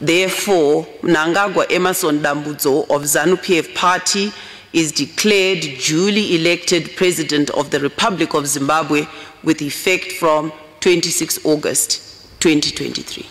Therefore, Mnangagwa Emmerson Dambudzo of ZANU-PF party is declared duly elected President of the Republic of Zimbabwe with effect from 26 August 2023.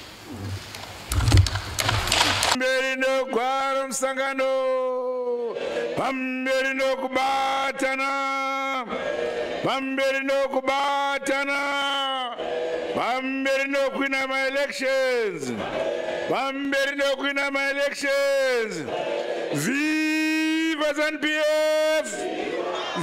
Pamberi nokuina maelections pamberi nokuina maelections viva zanupf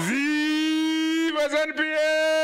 viva zanupf ah.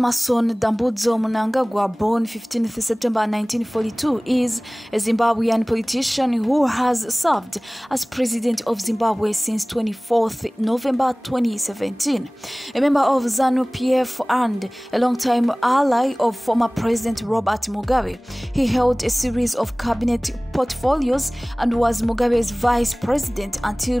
Emmerson Dambudzo Mnangagwa, born 15th September 1942, is a Zimbabwean politician who has served as president of Zimbabwe since 24th November 2017. A member of ZANU-PF and a longtime ally of former President Robert Mugabe, he held a series of cabinet portfolios and was Mugabe's vice president until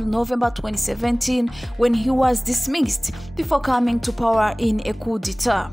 November 2017 when he was dismissed before coming to power in a coup d'etat.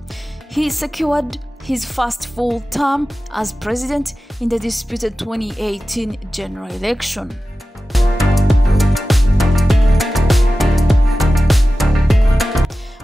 He secured his first full term as president in the disputed 2018 general election.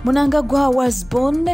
Mnangagwa was born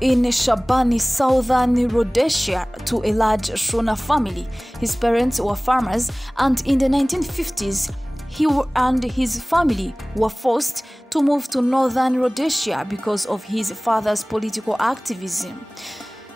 in Shabani, southern Rhodesia, to a large Shona family. His parents were farmers, and in the 1950s, he and his family were forced to move to northern Rhodesia because of his father's political activism.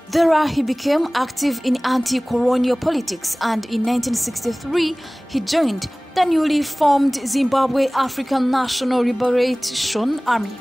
There he became active in anti-colonial politics and in 1963 he joined the newly formed Zimbabwe African National Liberation Army.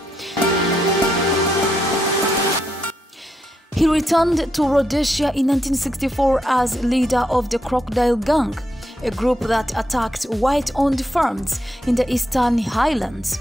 He returned to Rhodesia in 1964 as leader of the Crocodile Gang, a group that attacked white-owned farms in the Eastern Highlands.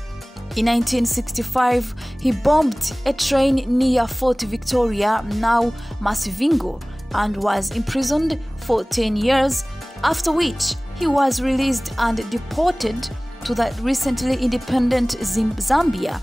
In 1965, he bombed a train near Fort Victoria, now Masvingo, and was imprisoned for 10 years, after which he was released and deported to the recently independent Zambia.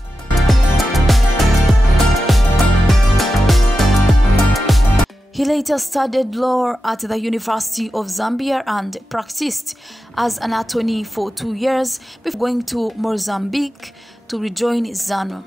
He later studied law at the University of Zambia and practiced as an attorney for two years before going to Mozambique to rejoin ZANU.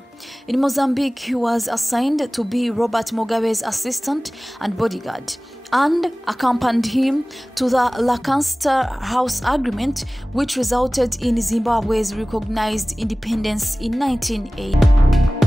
In Mozambique, he was assigned to be Robert Mugabe's assistant and bodyguard and accompanied him to the Lancaster House Agreement, which resulted in Zimbabwe's recognized independence in 1980.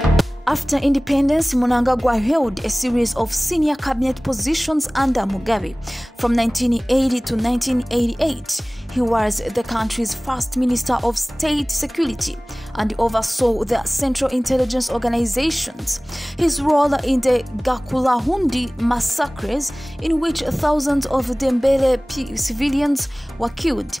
After independence, Mnangagwa held a series of senior cabinet positions under Mugabe. From 1980 to 1988, he was the country's first Minister of State Security and oversaw the Central Intelligence Organizations. His role in the Gukurahundi massacres, in which thousands of Ndebele civilians were killed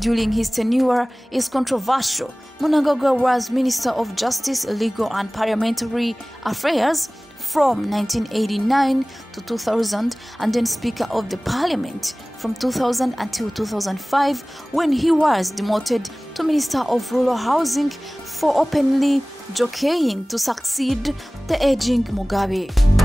during his tenure, is controversial. Mnangagwa was Minister of Justice, Legal and Parliamentary Affairs from 1989 to 2000 and then Speaker of the Parliament from 2000 until 2005 when he was demoted to Minister of Rural Housing for openly jockeying to succeed the aging Mugabe.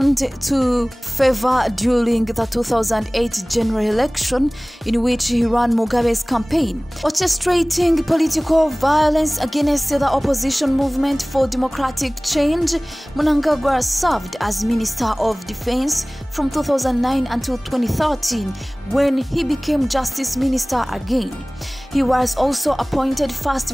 To favor during the 2008 general election in which he ran Mugabe's campaign, orchestrating political violence against the opposition movement for democratic change. Mnangagwa served as Minister of Defense from 2009 until 2013 when he became Justice Minister again. He was also appointed first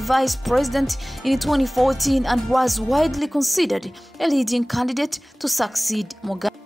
vice president in 2014 and was widely considered a leading candidate to succeed Mugabe.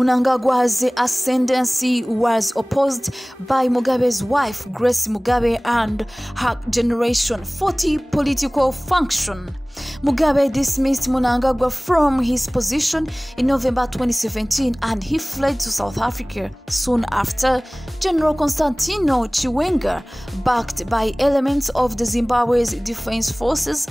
Mnangagwa's ascendancy was opposed by Mugabe's wife, Grace Mugabe, and her Generation 40 political function. Mugabe dismissed Mnangagwa from his position in November 2017 and he fled to South Africa soon after. General Constantino Chiwenga, backed by elements of the Zimbabwe's defense forces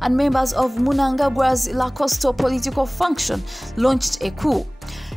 and members of Mnangagwa's Lacoste political function, launched a coup.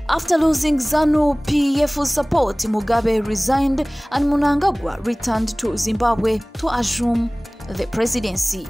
After losing ZANU PF's support, Mugabe resigned and Mnangagwa returned to Zimbabwe to assume the presidency.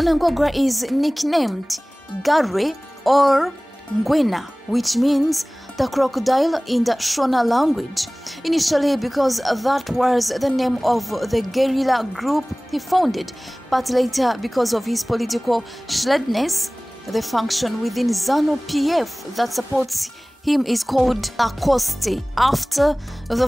Mnangagwa is nicknamed Garwe or Ngwena, which means the crocodile in the Shona language, initially because that was the name of the guerrilla group he founded, but later because of his political shrewdness, the function within ZANU PF that supports him is called Lacoste, after the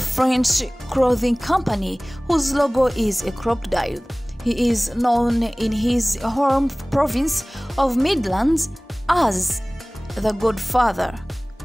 French clothing company whose logo is a crocodile. He is known in his home province of Midlands as the Godfather.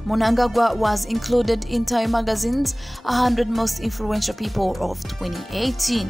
Mnangagwa was included in Time Magazine's 100 Most Influential People of 2018.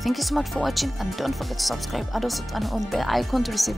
Thank you so much for watching and don't forget to subscribe and also turn on bell icon to receive